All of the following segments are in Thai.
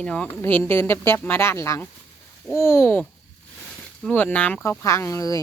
พี่น้องเห็นเดินแดบๆมาด้านหลัง โอ้ลวดน้ำเข้าพังเลย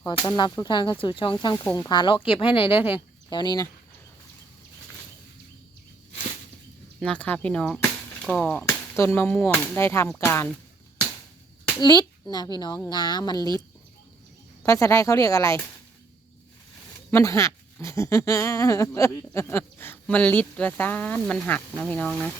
ขอต้อนรับทุกท่านเข้าสู่ช่องช่างพงพาเลาะเก็บให้หน่อยเด้อเทงแถวนี้นะนะคะพี่น้องก็ต้นมะม่วงได้ทำการลิดนะพี่น้องง้ามันลิดภาษาไทยเขาเรียกอะไร มันหัก มันลิดว่าซานมันหักนะพี่น้องนะ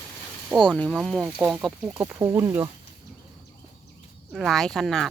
โอ้หนี่มะม่วงกองกระพูกระพูนอยู่ หลายขนาด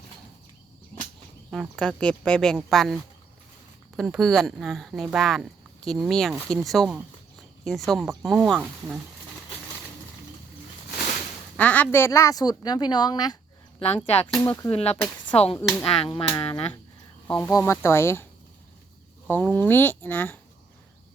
อะก็เก็บไปแบ่งปันเพื่อนๆนะในบ้านกินเมี่ยงกินส้ม กินส้มบักม่วงนะอะอัปเดตล่าสุดนะพี่น้องนะ หลังจากที่เมื่อคืนเราไปส่องอึงอ่างมานะ ของพ่อมาต่อย ของลุงนี้นะ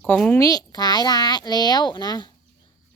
ของลุงนี้ขายได้แล้วนะ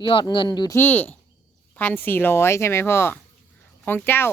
ยอดเงินอยู่ที่ พันสี่ร้อยใช่ไหมพ่อ ของเจ้า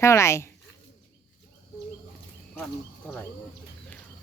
เท่าไหร่พันเท่าไหร่เนี่ย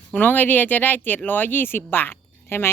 ของน้องไอเดียจะได้เจ็ดร้อยยี่สิบบาทใช่ไหม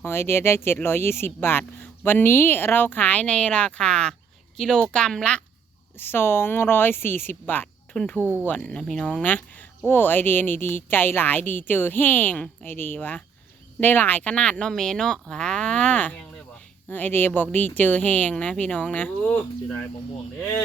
ของไอเดียได้เจ็ดร้อยี่สิบบาท วันนี้เราขายในราคากิโลกรรัมละสองร้อยสี่สิบบาท ทุนทวนๆนะพี่น้องนะ โอ้ไอเดียนี่ดีใจหลายดีเจอแห้งไอเดียวะได้หลายขนาดเนาะเมเนาะว้าแห้งเลยบ่ ไอเดียบอกดีเจอแห้งนะพี่น้องนะโอ้เสียดายมะม่วงเด้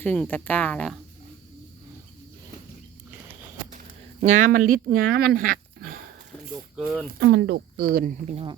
ครึ่งตะกร้าแล้วงามันลิดงามันหัก มันดกเกิน มันดกเกินพี่น้อง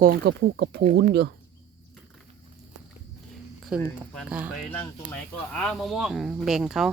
กองกระพูกกระพูนอยู่ครึ่งตะฟันกร้าไปนั่งตรงไหนก็อ้ามะม่วงอ่าแบ่งเขา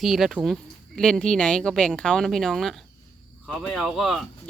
ทีละถุงเล่นที่ไหนก็แบ่งเขานะพี่น้องนะ เขาไม่เอาก็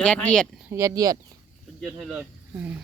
ยัดให้เยียดยัดเยียดยัดให้เลยอืม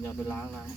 อย่าไปล้างล้าง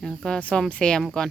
แล้วก็ซ่อมแซมก่อน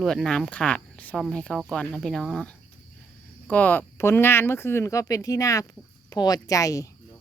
ลวดน้ำขาดซ่อมให้เขาก่อนนะพี่น้องเนาะก็ผลงานเมื่อคืนก็เป็นที่น่าพอใจเดี๋ยว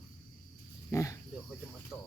นะ เดี๋ยวเขาจะมาต่อ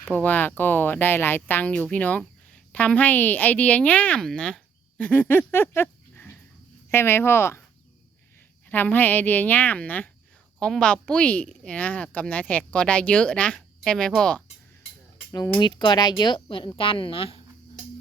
เพ ราะว่าก็ได้หลายตังค์อยู่พี่น้องทำให้ไอเดียง่ามนะ ใช่ไหมพ่อทำให้ไอเดียง่ามนะ ของเบาปุ้ยนะกับนายแท็กก็ได้เยอะนะ ใช่ไหมพ่อลุงวิทย์ก็ได้เยอะเหมือนกันนะ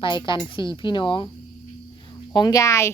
ไปกันสี่พี่น้อง ของยาย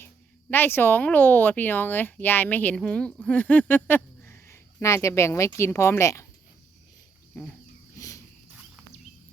ได้สองโลพี่น้องเอ้ยยายไม่เห็นหุงน่าจะแบ่งไว้กินพร้อมแหละ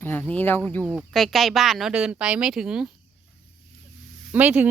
อ่านี่เราอยู่ใกล้ๆบ้านเนาะเดินไปไม่ถึง ไม่ถึง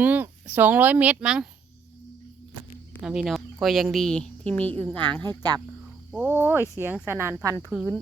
สองร้อยเมตรมั้งนะพี่น้องก็ยังดีที่มีอึงอ่างให้จับ โอ้ย เสียงสนานพันพื้น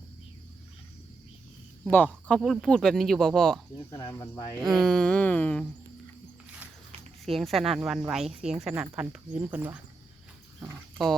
บอกเขาพูดพูดแบบนี้อยู่บ่พ่อเสียงสนามวันไหวอืมเสียงสนั่นหวันไหว เสียงสนั่นพันพื้นเพิ่นว่าอ่าก็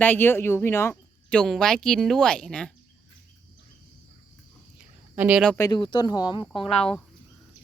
ได้เยอะอยู่พี่น้องจงไว้กินด้วยนะ อันนี้เราไปดูต้นหอมของเรา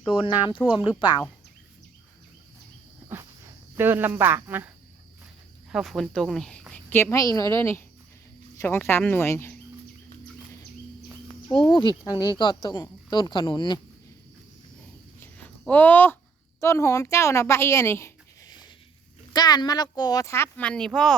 โดนน้ำท่วมหรือเปล่า เดินลำบากนะถ้าฝนตกนี่เก็บให้อีกหน่อยด้วยนี่สองสามหน่วยโอ้ผิดทางนี้ก็ต้นต้นขนุนนี่โอ้ต้นหอมเจ้านะใบอันนี้ก้านมะละกอทับมันนี่พ่อ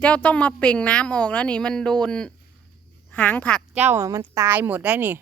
เจ้าต้องมาเป่งน้ำออกแล้วนี่ มันโดนหางผักเจ้ามันตายหมดได้นี่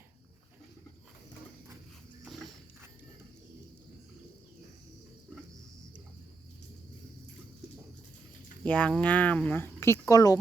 อย่างงามนะพริกก็ล้ม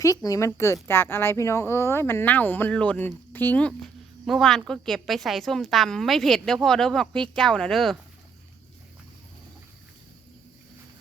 พริกนี่มันเกิดจากอะไรพี่น้องเอ้ยมันเน่ามันหล่นทิ้ง เมื่อวานก็เก็บไปใส่ส้มตำไม่เผ็ดเด้อพ่อเด้อบอกพริกเจ้านะเด้อ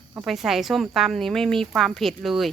เอาไปใส่ส้มตำนี่ไม่มีความเผ็ดเลย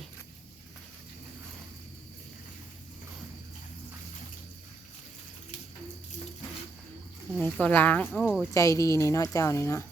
นนี้ก็ล้าง โอ้ ใจดีนี่เนาะเจ้านี่เนาะ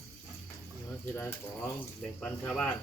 เสียดายของแบ่งปันชาวบ้าน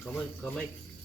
เขาไม่เขาไม่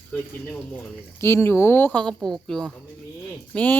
เคยกินได้มะม่วงนี่นะกินอยู่เขาก็ปลูกอยู่ เขาไม่มีมี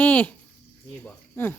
นี่บ่อืม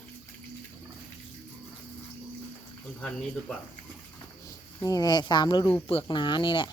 มันพันนี้หรือเปล่านี่แหละสามฤดูเปลือกหนานี่แหละ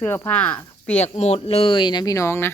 เสื้อผ้า เปียกหมดเลยนะพี่น้องนะ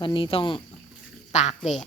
วันนี้ต้องตากแดด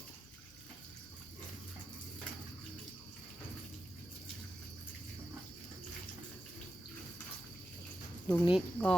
ลุงนี้ก็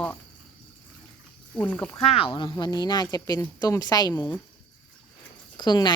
อุ่นกับข้าวเนอะวันนี้น่าจะเป็นต้มไส้หมู เครื่องใน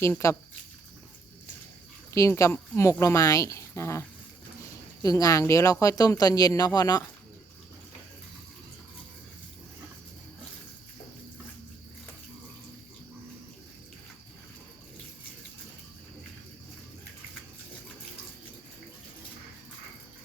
กินกับ กินกับหมกหน่อไม้นะคะอึ่งอ่างเดี๋ยวเราค่อยต้มตอนเย็นเนาะพ่อเนาะ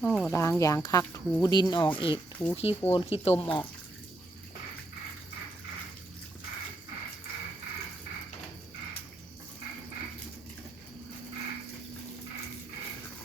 โอ้ล้างอย่างคักถูดินออกอีก ถูขี้โคลนขี้ตมออก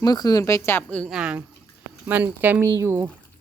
เมื่อคืนไปจับอึ่งอ่าง มันจะมีอยู่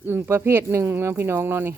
อึ่งประเภทหนึ่งนะพี่น้องเนาะนี่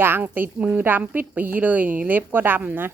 ยางติดมือดำปิดปีเลยนี่เล็บก็ดำนะ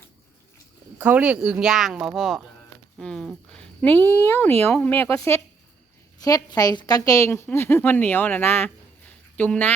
เขาเรียกอึ่งย่างบ่พ่อ อืมเหนียวเหนียวแม่ก็เช็ด เช็ดใส่กางเกง มันเหนียวนะนะจุ่มน้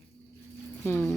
ำอืม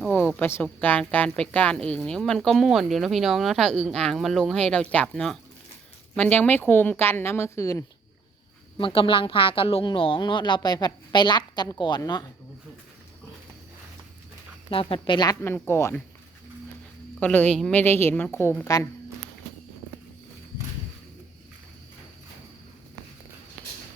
โอ้ประสบการณ์การไปก้านอึ่งนี่มันก็ม่วนอยู่นะพี่น้องเนาะถ้าอึ่งอ่างมันลงให้เราจับเนาะมันยังไม่โคมกันนะเมื่อคืน มันกำลังพากันลงหนองเนาะเราไปผัดไปรัดกันก่อนเนาะเราผัดไปรัดมันก่อน ก็เลยไม่ได้เห็นมันโคมกัน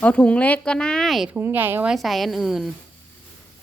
เอาถุงเล็กก็ได้ ถุงใหญ่เอาไว้ใส่อันอื่น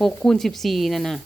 หกคูณสิบสี่นั่นน่ะ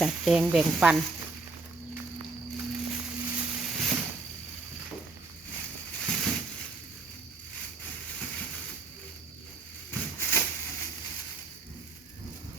จัดแจงแบ่งปัน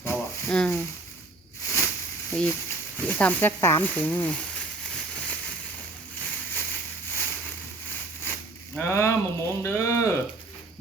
เพราะว่าอ่าอีกทำสักสามถุง เออมะม่วงเด้อ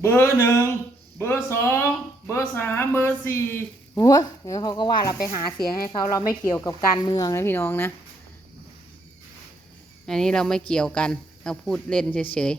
เบอร์หนึ่ง เบอร์สอง เบอร์สามเบอร์สี่หัวเดี๋ยวเขาก็ว่าเราไปหาเสียงให้เขาเราไม่เกี่ยวกับการเมืองนะพี่น้องนะ อันนี้เราไม่เกี่ยวกัน เราพูดเล่นเฉย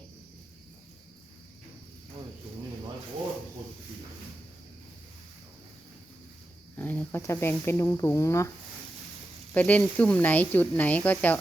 โอ้ยถุงนี่น้อยโคตรโคตรสี่ๆอันนี้ก็จะแบ่งเป็นถุงๆเนาะ ไปเล่นจุ่มไหนจุดไหนก็จะ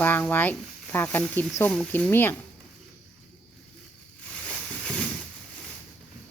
วางไว้ พากันกินส้มกินเมี่ยง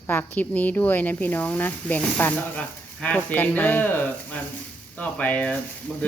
ฝากคลิปนี้ด้วยนะพี่น้องนะ แบ่งปันแล้วก็หาพบเสียกังนใหม่เด้อมันต่อไป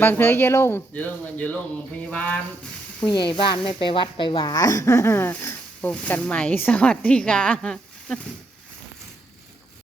บางเธอเยอะลงเยอะลงเยอะลงพยาบาลผู้ใหญ่บ้านไม่ไปวัดไปหวาพบกันใหม่ สวัสดีค่ะ